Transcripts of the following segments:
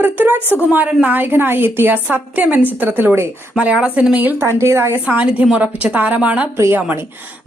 പൃഥ്വിരാജ് സുകുമാരൻ നായകനായി എത്തിയ സത്യം എന്ന ചിത്രത്തിലൂടെ മലയാള സിനിമയിൽ തന്റേതായ സാന്നിധ്യം ഉറപ്പിച്ച താരമാണ് പ്രിയാമണി.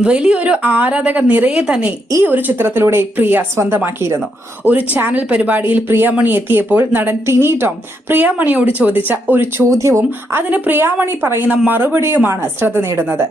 വലിയൊരു ആരാധക നിരയെ തന്നെ ഈ ഒരു ചിത്രത്തിലൂടെ പ്രിയ സ്വന്തമാക്കിയിരുന്നു. ഒരു ചാനൽ പരിപാടിയിൽ പ്രിയാമണി എത്തിയപ്പോൾ നടൻ ടിനി ടോം പ്രിയാമണിയോട് ചോദിച്ച ഒരു ചോദ്യവും അതിന് പ്രിയാമണി പറയുന്ന മറുപടിയുമാണ് ശ്രദ്ധ നേടുന്നത്.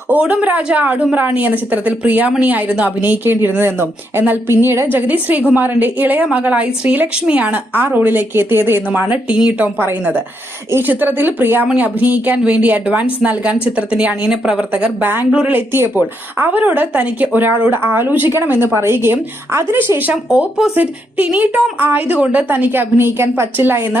ഓടും രാജ ആടും റാണി എന്ന ചിത്രത്തിൽ പ്രിയാമണിയായിരുന്നു അഭിനയിക്കേണ്ടിയിരുന്നതെന്നും എന്നാൽ പിന്നീട് ജഗദീഷ് ശ്രീകുമാറിന്റെ ഇളയ മകളായി ശ്രീലക്ഷ്മിയാണ് ആ റോളിലേക്ക് എത്തിയത് എന്നുമാണ് ടിനി ടോം പറയുന്നത്. ഈ ചിത്രത്തിൽ പ്രിയാമണി അഭിനയിക്കാൻ വേണ്ടി അഡ്വാൻസ് നൽകാൻ ചിത്രത്തിന്റെ അണിയന പ്രവർത്തകർ ബാംഗ്ലൂരിൽ എത്തിയപ്പോൾ അവരോട് തനിക്ക് ഒരാളോട് ആലോചിക്കണമെന്ന് പറയുകയും അതിനുശേഷം ഓപ്പോസിറ്റ് ടിനി ടോം ആയതുകൊണ്ട് തനിക്ക് അഭിനയിക്കാൻ പറ്റില്ല എന്ന്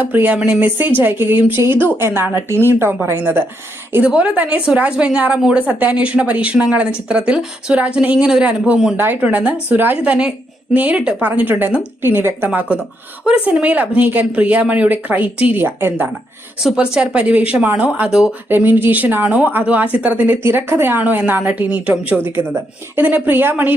പ്രിയാമണി മെസ്സേജ് അയക്കുകയും ചെയ്തു എന്നാണ് ടിനി ടോം പറയുന്നത്. ഇതുപോലെ തന്നെ സുരാജ് വെഞ്ഞാറമൂട് സത്യാന്വേഷണ പരീക്ഷണങ്ങൾ എന്ന ചിത്രത്തിൽ സുരാജിന് ഇങ്ങനെ ഒരു അനുഭവം ഉണ്ടായിട്ടുണ്ടെന്ന് സുരാജ് തന്നെ നേരിട്ട് പറഞ്ഞിട്ടുണ്ടെന്നും ടിനി വ്യക്തമാക്കുന്നു. ഒരു സിനിമയിൽ അഭിനയിക്കാൻ പ്രിയാമണിയുടെ ക്രൈറ്റീരിയ എന്താണ്? സൂപ്പർ സ്റ്റാർ പരിവേഷമാണോ? അതോ റെമ്യൂണിറ്റേഷൻ ആണോ അതോ ആ ചിത്രത്തിന്റെ തിരക്കഥയാണോ എന്നാണ് ടിനി ടോം ചോദിക്കുന്നത്. ഇതിന് പ്രിയാമണി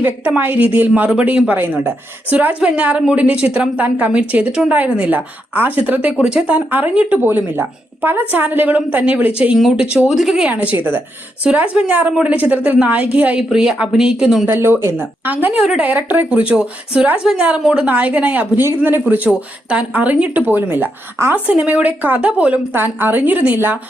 വ്യക്തമായ രീതിയിൽ മറുപടിയും പറയുന്നുണ്ട്. സുരാജ് വെഞ്ഞാറമൂടിന്റെ ചിത്രം താൻ കമ്മിറ്റ് ചെയ്തിട്ടുണ്ടായിരുന്നില്ല. ആ ചിത്രത്തെക്കുറിച്ച് താൻ അറിഞ്ഞിട്ട് പോലുമില്ല. പല ചാനലുകളും തന്നെ വിളിച്ച് ഇങ്ങോട്ട് ചോദിക്കുകയാണ് ചെയ്തത്. സുരാജ് വെഞ്ഞാറമൂടിന്റെ ചിത്രത്തിൽ നായികയായി പ്രിയ അഭിനയിക്കുന്നുണ്ടല്ലോ എന്ന്. അങ്ങനെ ഒരു ഡയറക്ടറെ കുറിച്ചോ സുരാജ് വെഞ്ഞാറമൂട് നായകനായി അഭിനയിക്കുന്നതിനെ കുറിച്ചോ താൻ അറിഞ്ഞിട്ട് പോലുമില്ല. ആ സിനിമയുടെ കഥ പോലും താൻ അറിഞ്ഞിരുന്നില്ല.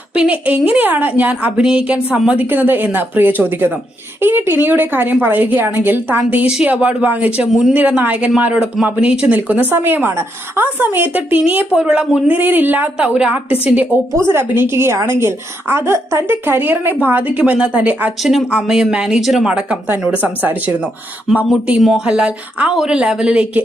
പിന്നെ എങ്ങനെയാണ് ഞാൻ അഭിനയിക്കാൻ സമ്മതിക്കുന്നത് എന്ന് പ്രിയ ചോദിക്കുന്നു. ഇനി ടിനിയുടെ കാര്യം പറയുകയാണെങ്കിൽ താൻ ദേശീയ അവാർഡ് വാങ്ങിച്ച് മുൻനിര നായകന്മാരോടൊപ്പം അഭിനയിച്ചു നിൽക്കുന്ന സമയമാണ്. ആ സമയത്ത് ടിനിയെ പോലുള്ള മുൻനിരയിലില്ലാത്ത ഒരു ആർട്ടിസ്റ്റിന്റെ ഓപ്പോസിറ്റ് അഭിനയിക്കുകയാണെങ്കിൽ അത് തന്റെ കരിയറിനെ ബാധിക്കുമെന്ന് തന്റെ അച്ഛനും അമ്മയും മാനേജറും അടക്കം തന്നോട് സംസാരിച്ചിരുന്നു. മമ്മൂട്ടി മോഹൻലാൽ ആ ഒരു ലെവലിലേക്ക്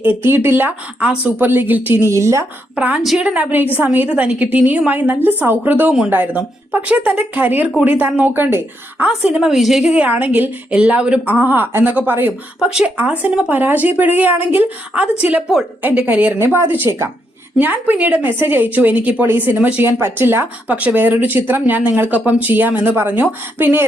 എത്തിയിട്ടില്ല. ആ സൂപ്പർ ലീഗിൽ ടിനി ഇല്ല. പ്രാഞ്ചിയുടെ അഭിനയിച്ച സമയത്ത് തനിക്ക് ടിനിയുമായി നല്ല സൗഹൃദവും ഉണ്ടായിരുന്നു. പക്ഷേ തന്റെ കരിയർ കൂടി താൻ നോക്കണ്ടേ. ആ സിനിമ വിജയിക്കുകയാണെങ്കിൽ എല്ലാവരും ആഹാ എന്നൊക്കെ പറയും. പക്ഷെ ആ സിനിമ പരാജയപ്പെടുകയാണെങ്കിൽ അത് ചിലപ്പോൾ എന്റെ കരിയറിനെ ബാധിച്ചേക്കാം. ഞാൻ പിന്നീട് മെസ്സേജ് അയച്ചു എനിക്കിപ്പോൾ ഈ സിനിമ ചെയ്യാൻ പറ്റില്ല. പക്ഷെ വേറൊരു ചിത്രം ഞാൻ നിങ്ങൾക്കൊപ്പം ചെയ്യാമെന്ന് പറഞ്ഞു. പിന്നെ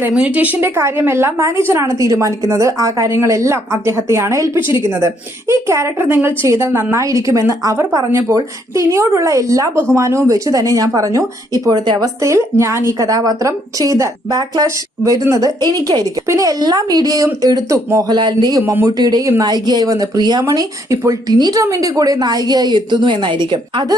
റെമ്യൂണിറ്റേഷന്റെ കാര്യമെല്ലാം മാനേജറാണ് തീരുമാനിക്കുന്നത്. ആ കാര്യങ്ങളെല്ലാം അദ്ദേഹത്തെയാണ് ഏൽപ്പിച്ചിരിക്കുന്നത്. ഈ ക്യാരക്ടർ നിങ്ങൾ ചെയ്താൽ നന്നായിരിക്കുമെന്ന് അവർ പറഞ്ഞപ്പോൾ ടിനിയോടുള്ള എല്ലാ ബഹുമാനവും വെച്ച് തന്നെ ഞാൻ പറഞ്ഞു ഇപ്പോഴത്തെ അവസ്ഥയിൽ ഞാൻ ഈ കഥാപാത്രം ചെയ്താൽ ബാക്ക്ലാഷ് വരുന്നത് എനിക്കായിരിക്കും. പിന്നെ എല്ലാ മീഡിയയും എടുത്തു. മോഹൻലാലിന്റെയും മമ്മൂട്ടിയുടെയും നായികയായി വന്ന പ്രിയാമണി ഇപ്പോൾ ടിനി ടോമിന്റെ കൂടെ നായികയായി എത്തുന്നു എന്നായിരിക്കും. അത്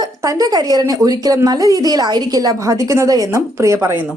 തന്റെ കരിയറിനെ ഒരിക്കലും നല്ല രീതിയിലായിരിക്കില്ല ബാധിക്കുന്നത് എന്നും പ്രിയ പറയുന്നു.